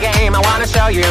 game I wanna show you.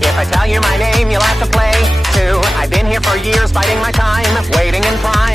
If I tell you my name, you'll have to play too. I've been here for years, biding my time, waiting in prime.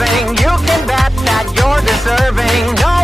Serving. You can bet that you're deserving. No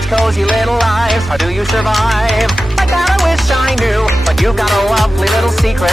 such cozy little lives. How do you survive? I kinda wish I knew, but you've got a lovely little secret.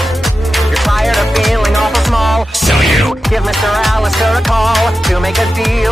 You're tired of feeling awful small. So you Give Mr. Alastor a call to make a deal.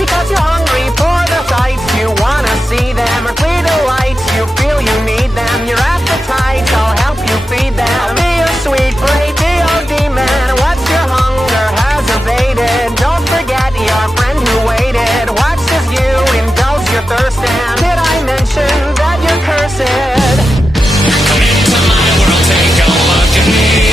Because you're hungry for the sights, you wanna see them. Or flee delights, you feel you need them. Your appetites, I'll help you feed them. I'll be your sweet prey,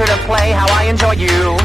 Pleasure to play how I enjoy you.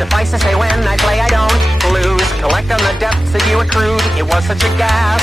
Suffice to say, when I play, I don't lose. Collect on the depths that you accrued. It was such a gas.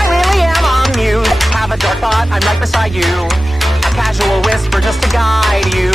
I really am amused. Have a dark thought, I'm right beside you. A casual whisper just to guide you.